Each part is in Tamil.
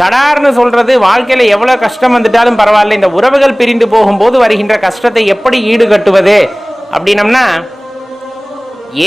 சடார்னு சொல்றது வாழ்க்கையில எவ்வளவு கஷ்டம் வந்துட்டாலும் பரவாயில்ல. இந்த உறவுகள் பிரிந்து போகும்போது வருகின்ற கஷ்டத்தை எப்படி ஈடுகட்டுவது? அப்படின்னம்னா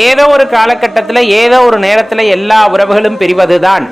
ஏதோ ஒரு காலகட்டத்தில் ஏதோ ஒரு நேரத்தில் எல்லா உறவுகளும் பிரிவது தான்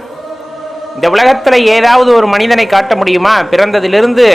இந்த உலகத்தில் ஏதாவது ஒரு மனிதனை காட்ட முடியுமா? பிறந்ததிலிருந்து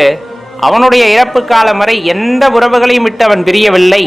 அவனுடைய இறப்பு காலம் வரை எந்த உறவுகளையும் விட்டு அவன் பிரியவில்லை.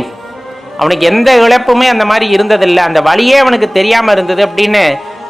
அவனுக்கு எந்த இழப்புமே அந்த மாதிரி இருந்ததில்லை. அந்த வழியே அவனுக்கு தெரியாமல் இருந்தது அப்படின்னு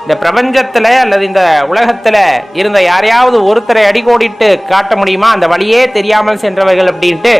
இந்த பிரபஞ்சத்தில் அல்லது இந்த உலகத்தில் இருந்த யாரையாவது ஒருத்தரை அடிக்கோடிட்டு காட்ட முடியுமா? அந்த வழியே தெரியாமல் சென்றவர்கள் அப்படின்ட்டு.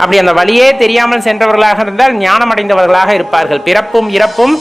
அப்படி அந்த வழியே தெரியாமல் சென்றவர்களாக இருந்தால் ஞானம் அடைந்தவர்களாக இருப்பார்கள். பிறப்பும் இறப்பும்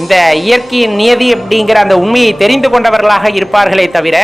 இந்த இயற்கையின் நியதி அப்படிங்கிற அந்த உண்மையை தெரிந்து கொண்டவர்களாக இருப்பார்களே தவிர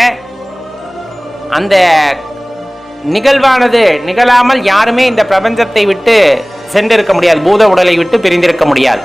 அந்த நிகழ்வானது நிகழாமல் யாருமே இந்த பிரபஞ்சத்தை விட்டு சென்றிருக்க முடியாது. பூத உடலை விட்டு பிரிந்திருக்க முடியாது.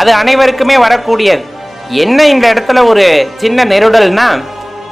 அது அனைவருக்குமே வரக்கூடியது. என்ன இந்த இடத்துல ஒரு சின்ன நெருடல்னா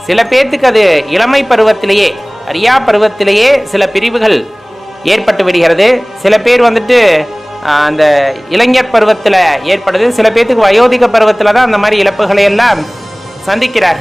சில பேர்த்துக்கு அது இளமை பருவத்திலேயே அரியா பருவத்திலேயே சில பிரிவுகள் ஏற்பட்டு விடுகிறது. சில பேர் வந்துட்டு அந்த இளைஞர் பருவத்தில் ஏற்படுது. சில பேர்த்துக்கு வயோதிக பருவத்தில் தான் அந்த மாதிரி இழப்புகளை எல்லாம் சந்திக்கிறார்.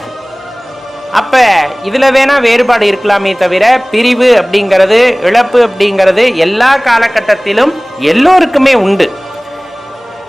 அப்போ இதில் வேணால் வேறுபாடு இருக்கலாமே தவிர பிரிவு அப்படிங்கிறது இழப்பு அப்படிங்கிறது எல்லா காலகட்டத்திலும் எல்லோருக்குமே உண்டு.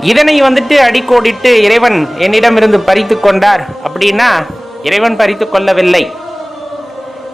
இதனை வந்துட்டு அடிக்கோடிட்டு இறைவன் என்னிடமிருந்து பறித்து கொண்டார். அப்படின்னா இறைவன் பறித்து கொள்ளவில்லை.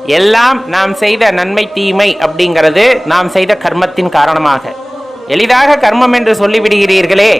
எல்லாம் நாம் செய்த நன்மை தீமை அப்படிங்கிறது நாம் செய்த கர்மத்தின் காரணமாக. எளிதாக கர்மம் என்று சொல்லிவிடுகிறீர்களே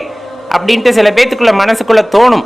அப்படின்ட்டு சில பேத்துக்குள்ள மனசுக்குள்ள தோணும்.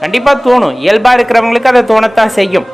கண்டிப்பாக தோணும். இயல்பாக இருக்கிறவங்களுக்கு அதை தோணத்தான் செய்யும்.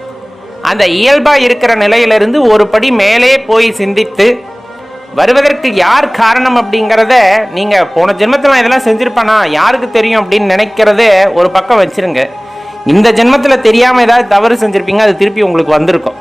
அந்த இயல்பாக இருக்கிற நிலையிலிருந்து ஒரு படி மேலே போய் சிந்தித்து வருவதற்கு யார் காரணம் அப்படிங்கிறத நீங்கள் போன ஜென்மத்தில் நான் இதெல்லாம் செஞ்சுருப்பேனா? யாருக்கு தெரியும் அப்படின்னு நினைக்கிறதே ஒரு பக்கம் வச்சுருங்க. இந்த ஜென்மத்தில் தெரியாமல் ஏதாவது தவறு செஞ்சுருப்பீங்க அது திருப்பி உங்களுக்கு வந்திருக்கும்.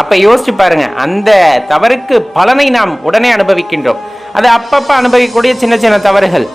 அப்போ யோசிச்சு பாருங்க அந்த தவறுக்கு பலனை நாம் உடனே அனுபவிக்கின்றோம். அது அப்பப்போ அனுபவிக்கக்கூடிய சின்ன சின்ன தவறுகள்.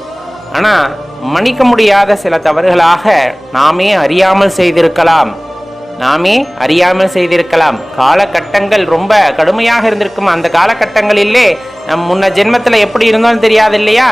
ஆனால் மன்னிக்க முடியாத சில தவறுகளாக நாமே அறியாமல் செய்திருக்கலாம். நாமே அறியாமல் செய்திருக்கலாம். காலகட்டங்கள் ரொம்ப கடுமையாக இருந்திருக்கும்? அந்த காலகட்டங்களிலே நம் முன்ன ஜென்மத்தில் எப்படி இருந்தோம்னு தெரியாது இல்லையா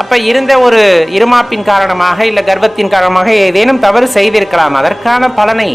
அப்போ இருந்த ஒரு இருமாப்பின் காரணமாக இல்லை கர்ப்பத்தின் காரணமாக ஏதேனும் தவறு செய்திருக்கலாம். அதற்கான பலனை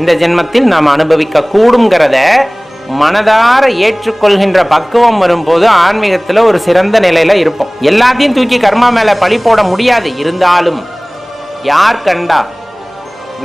இந்த ஜென்மத்தில் நாம் அனுபவிக்க கூடுங்கிறத மனதார ஏற்றுக்கொள்கின்ற பக்குவம் வரும்போது ஆன்மீகத்தில் ஒரு சிறந்த நிலையில் இருப்போம். எல்லாத்தையும் தூக்கி கர்மா மேலே பழி போட முடியாது. இருந்தாலும் யார் கண்டா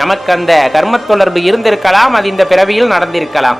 நமக்கு அந்த கர்ம தொடர்பு இருந்திருக்கலாம் அது இந்த பிறவியில் நடந்திருக்கலாம்.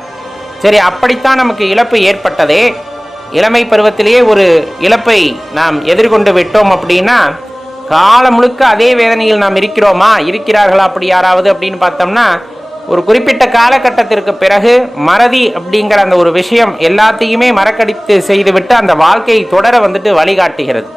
சரி அப்படித்தான் நமக்கு இழப்பு ஏற்பட்டதே. இளமை பருவத்திலேயே ஒரு இழப்பை நாம் எதிர்கொண்டு விட்டோம் அப்படின்னா காலம் முழுக்க அதே வேதனையில் நாம் இருக்கிறோமா? இருக்கிறார்களா அப்படி யாராவது அப்படின்னு பார்த்தோம்னா ஒரு குறிப்பிட்ட காலகட்டத்திற்கு பிறகு மறதி அப்படிங்கிற அந்த ஒரு விஷயம் எல்லாத்தையுமே மறக்கடித்து செய்துவிட்டு அந்த வாழ்க்கையை தொடர வந்துட்டு வழிகாட்டுகிறது.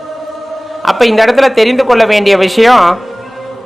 அப்போ இந்த இடத்துல தெரிந்து கொள்ள வேண்டிய விஷயம்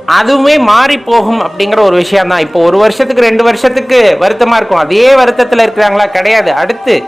அதுவுமே மாறி போகும் அப்படிங்கிற ஒரு விஷயம் தான் இப்போ ஒரு வருஷத்துக்கு ரெண்டு வருஷத்துக்கு வருத்தமாக இருக்கும். அதே வருத்தத்தில் இருக்கிறாங்களா? கிடையாது. அடுத்து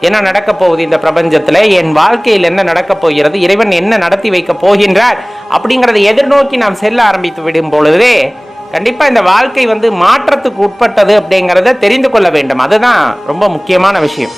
என்ன நடக்க போகுது இந்த பிரபஞ்சத்தில்? என் வாழ்க்கையில் என்ன நடக்க போகிறது? இறைவன் என்ன நடத்தி வைக்க போகின்றார்? அப்படிங்கிறத எதிர்நோக்கி நாம் செல்ல ஆரம்பித்து விடும் பொழுதே கண்டிப்பாக இந்த வாழ்க்கை வந்து மாற்றத்துக்கு உட்பட்டது அப்படிங்கிறத தெரிந்து கொள்ள வேண்டும். அதுதான் ரொம்ப முக்கியமான விஷயம்.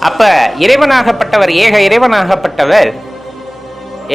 அப்ப இறைவனாகப்பட்டவர் ஏக இறைவனாகப்பட்டவர்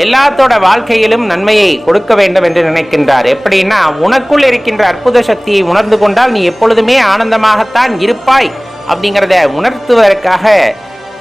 எல்லாத்தோட வாழ்க்கையிலும் நன்மையை கொடுக்க வேண்டும் என்று நினைக்கின்றார். எப்படின்னா உனக்குள் இருக்கின்ற அற்புத சக்தியை உணர்ந்து கொண்டால் நீ எப்பொழுதுமே ஆனந்தமாகத்தான் இருப்பாய் அப்படிங்கிறத உணர்த்துவதற்காக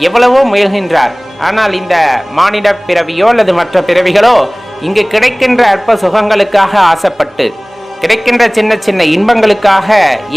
எவ்வளவோ முயல்கின்றார். ஆனால் இந்த மானிட பிறவியோ அல்லது மற்ற பிறவிகளோ இங்கு கிடைக்கின்ற அற்ப சுகங்களுக்காக ஆசைப்பட்டு கிடைக்கின்ற சின்ன சின்ன இன்பங்களுக்காக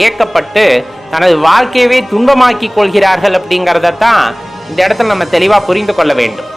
ஏக்கப்பட்டு தனது வாழ்க்கையவே துன்பமாக்கி கொள்கிறார்கள் அப்படிங்கிறத தான் இந்த இடத்துல நம்ம தெளிவாக புரிந்து கொள்ள வேண்டும்.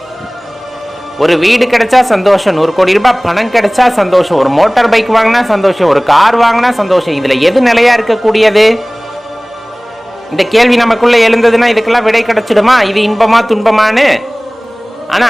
ஒரு வீடு கிடைச்சா சந்தோஷம் நூறு கோடி ரூபாய் பணம் கிடைச்சா சந்தோஷம் ஒரு மோட்டார் பைக் வாங்கினா சந்தோஷம் ஒரு கார் வாங்கினா சந்தோஷம். இதுல எது நிலையா இருக்கக்கூடியது? இந்த கேள்வி நமக்குள்ள எழுந்ததுன்னா இதுக்கெல்லாம் விடை கிடைச்சிடுமா? இது இன்பமா துன்பமான்னு? ஆனா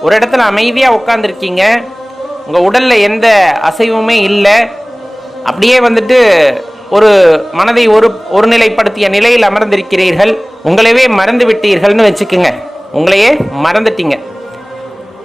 ஒரு இடத்துல அமைதியா உட்காந்துருக்கீங்க உங்க உடல்ல எந்த அசைவுமே இல்லை. அப்படியே வந்துட்டு ஒரு மனதை ஒரு ஒருநிலைப்படுத்திய நிலையில் அமர்ந்திருக்கிறீர்கள். உங்களையே மறந்து விட்டீர்கள்னு வச்சுக்கோங்க. உங்களையே மறந்துட்டீங்க.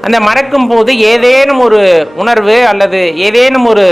அந்த மறக்கும் போது ஏதேனும் ஒரு உணர்வு அல்லது ஏதேனும் ஒரு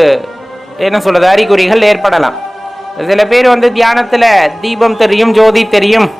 என்ன சொல்றது அறிகுறிகள் ஏற்படலாம். சில பேர் வந்து தியானத்துல தீபம் தெரியும் ஜோதி தெரியும்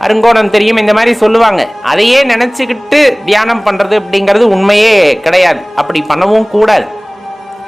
அருங்கோணம் தெரியும் இந்த மாதிரி சொல்லுவாங்க. அதையே நினைச்சுக்கிட்டு தியானம் பண்றது அப்படிங்கிறது உண்மையே கிடையாது. அப்படி பண்ணவும் கூடாது.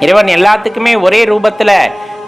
இறைவன் எல்லாத்துக்குமே ஒரே ரூபத்துல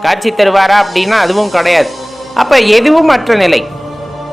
காட்சி தருவாரா அப்படின்னா அதுவும் கிடையாது. அப்ப எதுவும் மற்ற நிலை?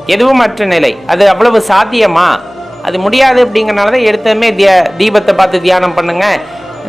எதுவும் மற்ற நிலை? அது அவ்வளவு சாத்தியமா? அது முடியாது அப்படிங்கிறனால தான் எடுத்ததுமே திய தீபத்தை பார்த்து தியானம் பண்ணுங்கள்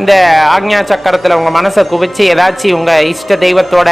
இந்த ஆக்ஞா சக்கரத்தில் உங்கள் மனசை குவிச்சு ஏதாச்சும் உங்கள் இஷ்ட தெய்வத்தோட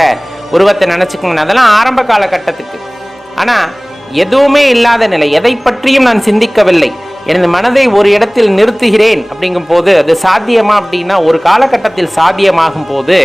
உருவத்தை நினச்சிக்கோங்க. அதெல்லாம் ஆரம்ப காலகட்டத்துக்கு. ஆனால் எதுவுமே இல்லாத நிலை. எதை பற்றியும் நான் சிந்திக்கவில்லை. எனது மனதை ஒரு இடத்தில் நிறுத்துகிறேன் அப்படிங்கும் போது அது சாத்தியமா அப்படின்னா ஒரு காலகட்டத்தில் சாத்தியமாகும் போது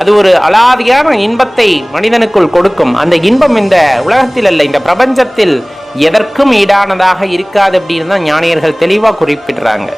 அது ஒரு அலாதியான இன்பத்தை மனிதனுக்குள் கொடுக்கும். அந்த இன்பம் இந்த உலகத்தில் அல்ல இந்த பிரபஞ்சத்தில் எதற்கும் ஈடானதாக இருக்காது அப்படின்னு தான் ஞானியர்கள் தெளிவாக குறிப்பிடுறாங்க.